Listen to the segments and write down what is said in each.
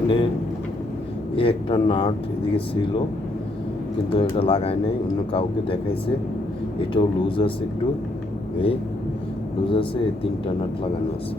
এখানে এই একটা নাট এদিকে ছিল, কিন্তু এটা লাগায় নাই, অন্য কাউকে দেখাইছে। এটাও লুজ আছে একটু। এই লুজ আছে, এই তিনটা নাট লাগানো আছে।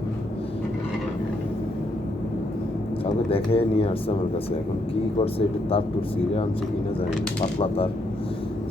কাউকে দেখাই নিয়ে আসছে আমার কাছে। এখন কি করছে, এটা তার তোর সিরে আনছে কি না জানি। পাতলা তার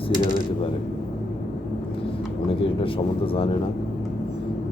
সিরে যেতে পারে। অনেকে এটা সম্বন্ধে জানে না।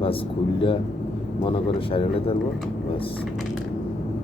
বাস খুলটা মনে করে সাইডে তারপর বাস।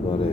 পরে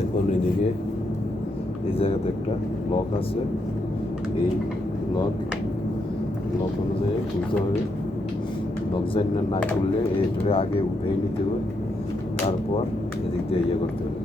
এখন এদিকে, এই জায়গাতে একটা লক আছে। এই লক লক অনুযায়ী খুলতে হবে। লক জানি না না খুললে এটারে আগে উঠেই নিতে হবে। তারপর এদিক দিয়ে ইয়ে করতে হবে।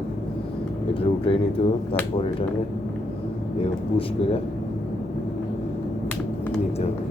এটারে উঠেই নিতে হবে, তারপর এটারে পুশ করে নিতে হবে।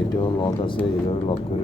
এটাও লক আছে, এইভাবে লক করে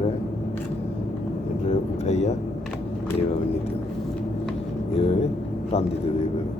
এটা উঠাইয়া এইভাবে নিতে হবে। এইভাবে টান দিতে হবে, এইভাবে।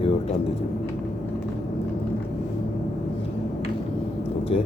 এইভাবে টান দিতে হবে। ওকে?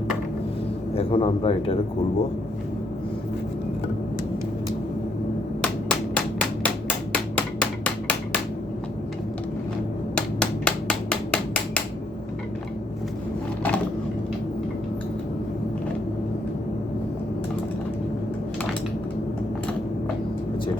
এখন আমরা এটারে খুলবো।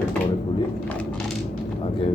আচ্ছা এটা পরে খুলি আগে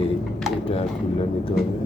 এই, এটা খুলে নিতে হবে।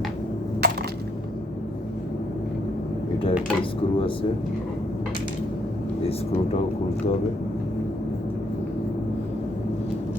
এটা একটা স্ক্রু আছে। এই স্ক্রুটাও খুলতে হবে।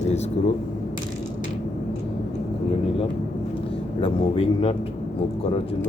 এই স্ক্রু খুলে নিলাম। এটা মুভিং নাট মুভ করার জন্য।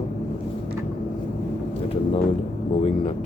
এটার নাম হলো মুভিং নাট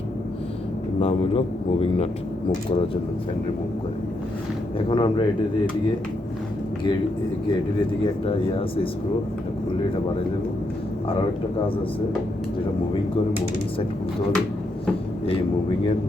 নাম হলো মুভিং নাট মুভ করার জন্য ফ্যান রিমুভ করে। এখন আমরা এটা দিয়ে এদিকে গেটের এদিকে একটা ইয়ে আছে স্ক্রু এটা খুললে এটা বাড়াই দেবো। আরও একটা কাজ আছে, যেটা মুভিং করে মুভিং সাইড করতে হবে। এই মুভিংয়ের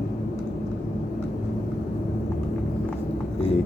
এই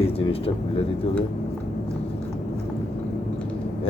এই জিনিসটা খুলে দিতে হবে।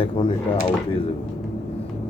এখন এটা আউট হয়ে যাবে।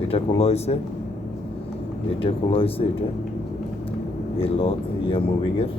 এটা খোলা হয়েছে। এটা খোলা হয়েছে, এটা এই ল, ইয়া মুভিংয়ের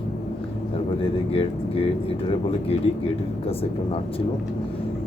তারপরে এদের গেট গেট এটারে বলে গেডি গেটের কাছে একটা নাট ছিল।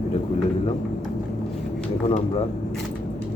এটা খুলে দিলাম। এখন আমরা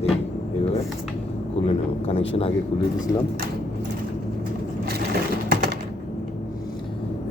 এই এইভাবে খুলে নেব। কানেকশন আগে খুলে দিয়েছিলাম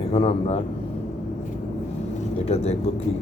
এখন আমরা এটা দেখব কি?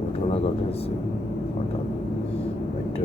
ঘটনা ঘটেছে। হঠাৎ একটা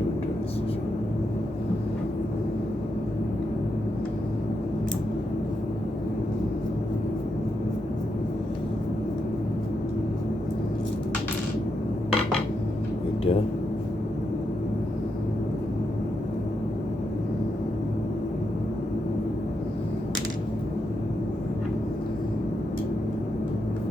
একটা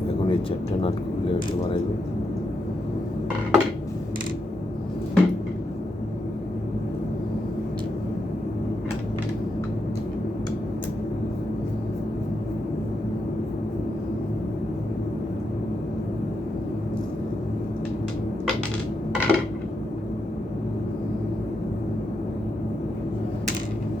এটা এখন এই চারটা নাট খুললে ওটা বাড়াইবে